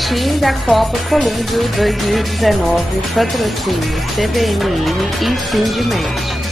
Boletim da Copa Colúmbio 2019, patrocínio CBMM e Sindimete.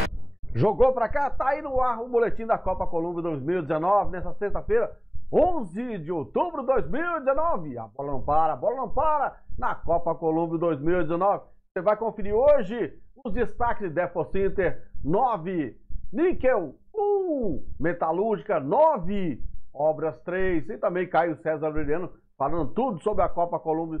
Jogou pra cá, tá aí no ar o boletim da Copa Colômbia 2019, nessa sexta-feira, 11 de outubro de 2019. A bola não para, a bola não para na Copa Colômbia 2019. Você vai conferir hoje os destaques de Center 9, Níquel 1, Metalúrgica 9, Obras 3 e também Caio César Aureliano falando tudo sobre a Copa Colômbia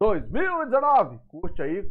2019. Curte aí,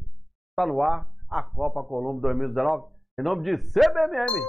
tá no ar a Copa Colômbia 2019 em nome de CBMM.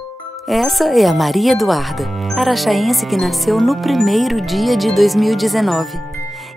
Essa é a Maria Eduarda, araxaense que nasceu no primeiro dia de 2019.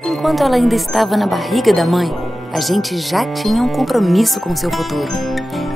Enquanto ela ainda estava na barriga da mãe, a gente já tinha um compromisso com seu futuro.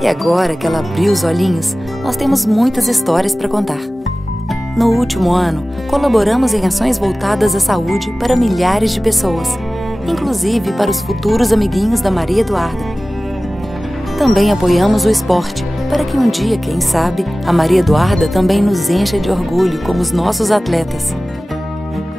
E agora que ela abriu os olhinhos, nós temos muitas histórias para contar. No último ano, colaboramos em ações voltadas à saúde para milhares de pessoas, inclusive para os futuros amiguinhos da Maria Eduarda. Também apoiamos o esporte para que um dia, quem sabe, a Maria Eduarda também nos encha de orgulho como os nossos atletas.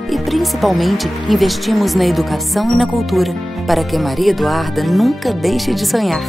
E principalmente investimos na educação e na cultura, para que a Maria Eduarda nunca deixe de sonhar.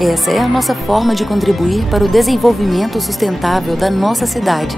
Essa é a nossa forma de contribuir para o desenvolvimento sustentável da nossa cidade.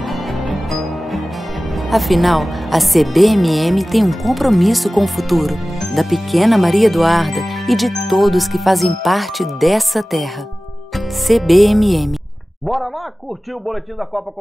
Afinal, a CBMM tem um compromisso com o futuro da pequena Maria Eduarda e de todos que fazem parte dessa terra. CBMM. Bora lá curtir o boletim da Copa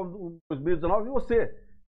2019 e você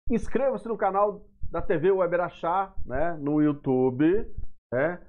inscreva-se no canal da TV Weberachá, né, no YouTube, né?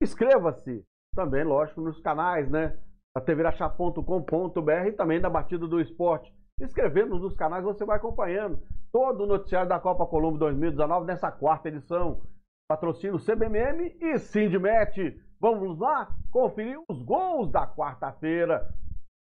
Inscreva-se também, lógico, nos canais, né, da tvrachá.com.br e também da Batida do Esporte. Inscrevendo nos canais, você vai acompanhando todo o noticiário da Copa Colombo 2019 nessa quarta edição. Patrocínio CBMM e Sindmet. Vamos lá conferir os gols da quarta-feira.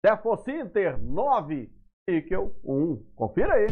Defocinter 9, Níquel 1. Confira aí.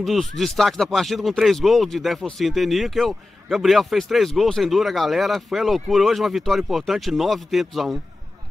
Um dos destaques da partida com três gols de Defocinta e Níquel. Gabriel fez três gols sem dura, galera. Foi a loucura. Hoje uma vitória importante, nove tentos a um.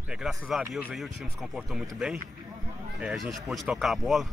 É, graças a Deus aí o time se comportou muito bem. É, a gente pôde tocar a bola.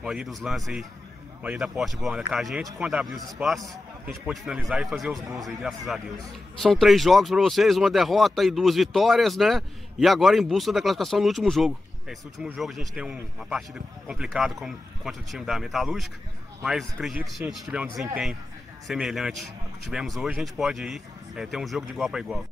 A maioria dos lances aí, a maioria da porte bola com a gente. Quando abriu os espaços, a gente pôde finalizar e fazer os gols aí, graças a Deus. São três jogos para vocês, uma derrota e duas vitórias, né? E agora em busca da classificação no último jogo. Esse último jogo a gente tem um, uma partida complicada como, contra o time da Metalúrgica mas acredito que se a gente tiver um desempenho semelhante ao que tivemos hoje, a gente pode aí é, ter um jogo de igual para igual.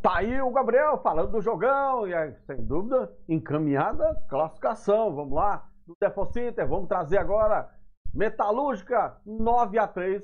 Tá aí o Gabriel falando do jogão e aí, sem dúvida encaminhada classificação. Vamos lá, do Defocenter, vamos trazer agora Metalúrgica 9 a 3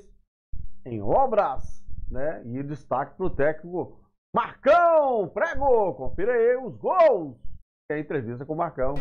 em obras, né? E destaque para o técnico Marcão Prego. Confira aí os gols. É a entrevista com o Marcão.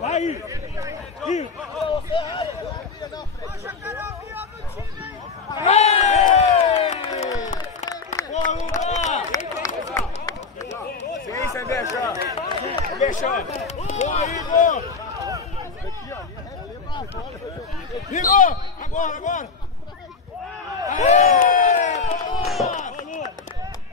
Vai! Sim, sem deixar. Sem deixar. Boa, Igor! Igor! Agora, agora!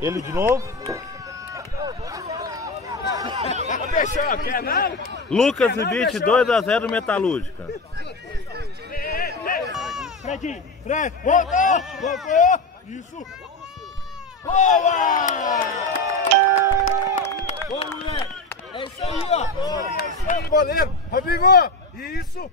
Ele de novo. Quer não? Lucas e Beat 2x0 Metalúrgica. Fredinho, Fred, voltou! Voltou! Isso! Boa! Boa, moleque! É isso aí, ó! Goleiro, Rodrigo! Isso!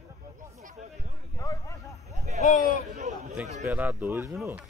Tem que esperar dois minutos.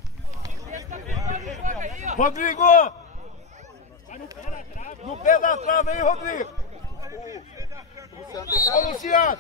Rodrigo! No pé da trave aí, Rodrigo! Ô, Luciano!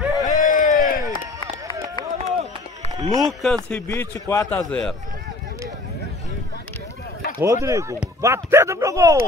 Ei! Lucas Ribite 4x0. Rodrigo, batendo pro gol!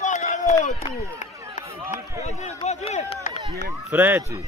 Vai, garoto! Fred.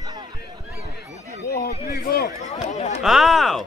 Ô, Rodrigo! Ah!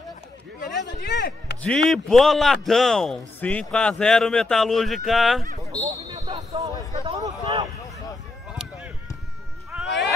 De boladão. 5x0 Metalúrgica.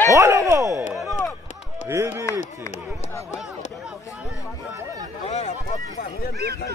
Olha o gol! Ribite.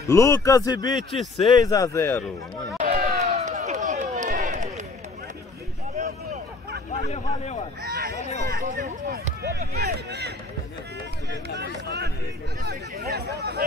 Lucas Ribite 6x0.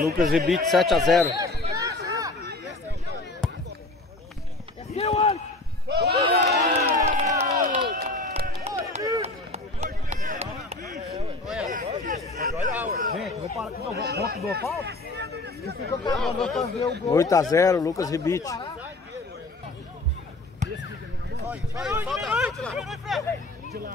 Lucas Ribite 7 a 0. Oito a 0, Lucas Ribite.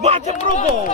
Bate pro gol!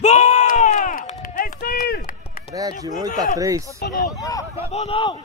Boa! É isso aí! Fred 8 a 3. Acabou não!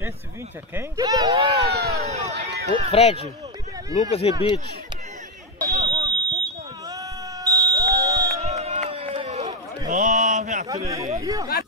Esse 20 é quem? Ô, Fred, Lucas Ribite. Nove a três.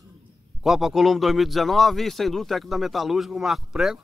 Copa Colombo 2019, sem dúvida, técnico da Metalúrgica, o Marco Prego.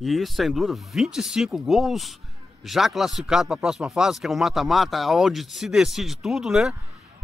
E sem dúvida, 25 gols já classificado para a próxima fase, que é um mata-mata, onde se decide tudo, né?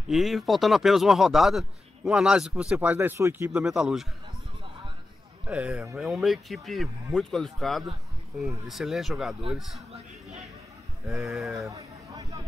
E faltando apenas uma rodada, uma análise que você faz da sua equipe da Metalúrgica. É, é uma equipe muito qualificada, com excelentes jogadores. É,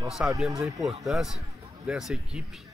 nós sabemos a importância dessa equipe.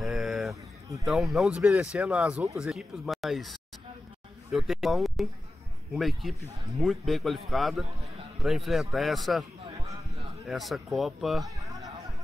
É, então, não desmerecendo as outras equipes, mas eu tenho um, uma equipe muito bem qualificada para enfrentar essa, essa Copa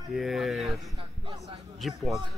é, de ponta.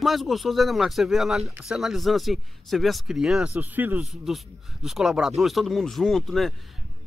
O mais gostoso é, né, Marcos? Você vê você analisando assim, você vê as crianças, os filhos dos, dos colaboradores, todo mundo junto, né?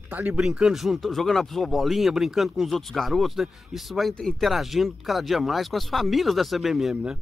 Tá ali brincando junto, jogando a sua bolinha, brincando com os outros garotos, né? Isso vai interagindo cada dia mais com as famílias da CBMM, né?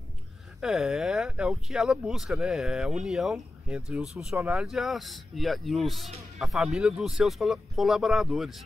É, é o que ela busca, né? É a união entre os funcionários e, as, e, a, e os, a família dos seus colaboradores.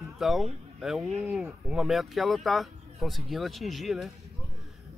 Então, é um, uma meta que ela está conseguindo atingir, né?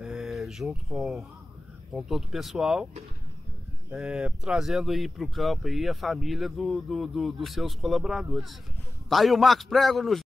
É, junto com, com todo o pessoal, é, trazendo aí para o campo aí a família do, do- do- dos seus colaboradores. Tá aí o Marcos Prego nos.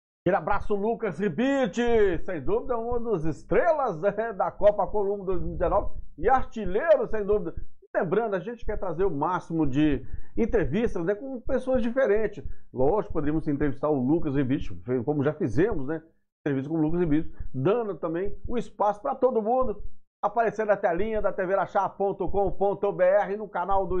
Aquele abraço, Lucas Ribite, sem dúvida, uma das estrelas né, da Copa Colombo 2019 e artilheiro, sem dúvida. Lembrando, a gente quer trazer o máximo de entrevistas né, com pessoas diferentes. Lógico, poderíamos entrevistar o Lucas Ribite, como já fizemos, né? Entrevista com o Lucas Ribite, dando também o espaço para todo mundo aparecer na telinha da tvraxá.com.br no canal do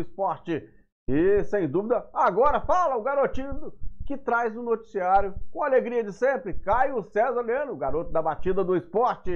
esporte. E sem dúvida, agora fala o garotinho que traz o noticiário com a alegria de sempre, Caio César Leandro, o garoto da batida do esporte.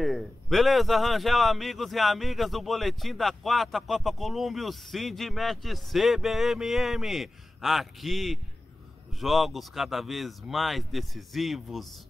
Beleza, Rangel, amigos e amigas do boletim da quarta Copa Colômbia, Sindmet CBMM. Aqui, jogos cada vez mais decisivos,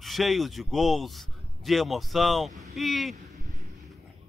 cheios de gols, de emoção e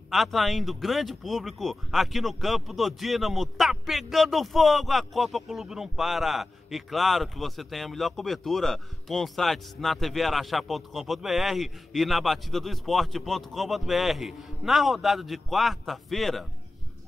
atraindo grande público aqui no campo do Dínamo. Tá pegando fogo, a Copa Clube não para. E claro que você tem a melhor cobertura com os sites na tvaraxá.com.br e na batida do esporte.com.br. Na rodada de quarta-feira,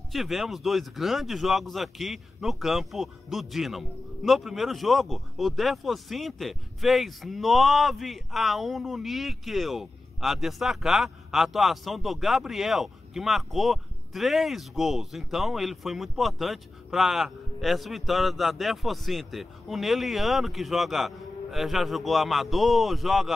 tivemos dois grandes jogos aqui no campo do Dínamo. No primeiro jogo, o Defos Inter fez 9 a 1 no Níquel. A destacar a atuação do Gabriel, que marcou três gols. Então ele foi muito importante para essa vitória da Defos Inter. O Neliano, que joga eh, já jogou amador, joga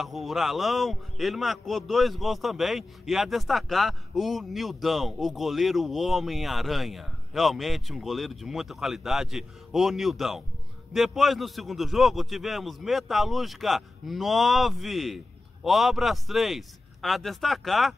ruralão, ele marcou dois gols também. E a destacar o Nildão, o goleiro Homem-Aranha. Realmente um goleiro de muita qualidade, o Nildão. Depois no segundo jogo tivemos Metalúrgica 9, Obras 3. A destacar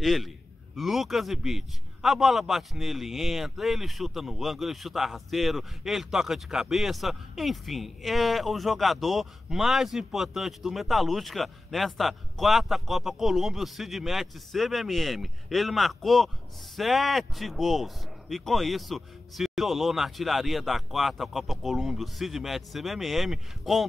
ele, Lucas Ibit. A bola bate nele e entra, ele chuta no ângulo, ele chuta rasteiro, ele toca de cabeça, enfim, é o jogador mais importante do Metalúrgica nesta quarta Copa Colômbia, o Sidmet CBMM. Ele marcou sete gols e com isso se isolou na artilharia da quarta Copa Colômbia, o Sidmet CBMM, com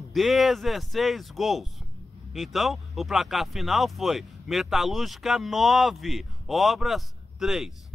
16 gols. Então, o placar final foi Metalúrgica 9, Obras 3.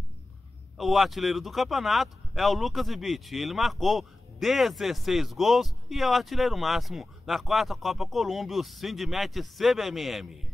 O artilheiro do campeonato é o Lucas Ibit. Ele marcou 16 gols e é o artilheiro máximo da quarta Copa Colômbia, o Sindmet CBMM.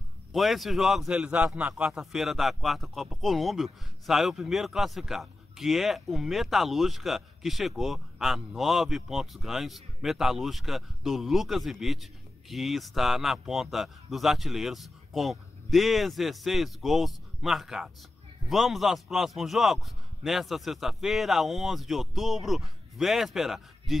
Com esses jogos realizados na quarta-feira da quarta Copa Colômbia, saiu o primeiro classificado, que é o Metalúrgica, que chegou a nove pontos ganhos. Metalúrgica do Lucas Ibit, que está na ponta dos artilheiros com 16 gols marcados. Vamos aos próximos jogos? Nesta sexta-feira, 11 de outubro, véspera de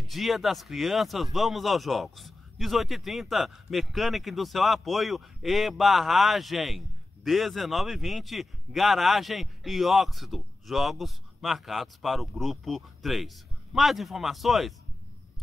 Dia das Crianças, vamos aos jogos. 18h30, Mecânica Industrial Apoio e Barragem. 19h20, Garagem e Óxido. Jogos marcados para o grupo 3. Mais informações?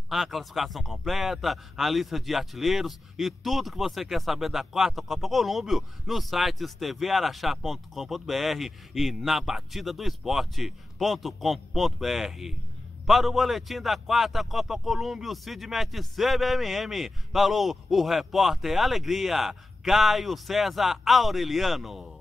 A classificação completa, a lista de artilheiros e tudo que você quer saber da quarta Copa Colômbia nos sites tvaraxá.com.br e na batida do esporte.com.br. Para o boletim da quarta Copa Colômbia, o Sidmet CBMM, falou o repórter Alegria, Caio César Aureliano.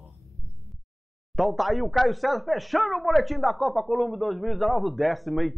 Então tá aí o Caio César fechando o boletim da Copa Colômbia 2019, o 15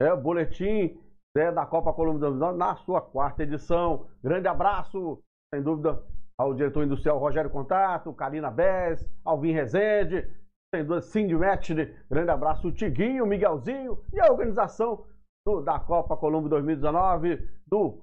é, boletim né, da Copa Colômbia 2019 na sua quarta edição. Grande abraço, sem dúvida, ao diretor industrial Rogério Contato, Karina Bez, Alvin Rezende, sem dúvida, Cindy Match, grande abraço, o Tiguinho, o Miguelzinho e a organização do- da Copa Colômbia 2019, do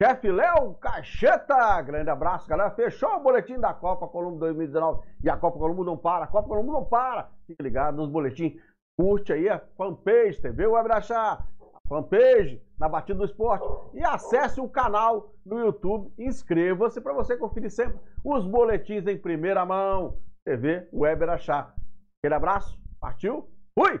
Chefe Léo Cacheta, grande abraço, galera. Fechou o boletim da Copa Colombo 2019 e a Copa Colombo não para, a Copa Colombo não para. Fique ligado nos boletins, curte aí a fanpage, TV Web Achar, a fanpage na Batida do Esporte e acesse o canal no YouTube. Inscreva-se para você conferir sempre os boletins em primeira mão. TV Web Achar. Aquele abraço, partiu, fui!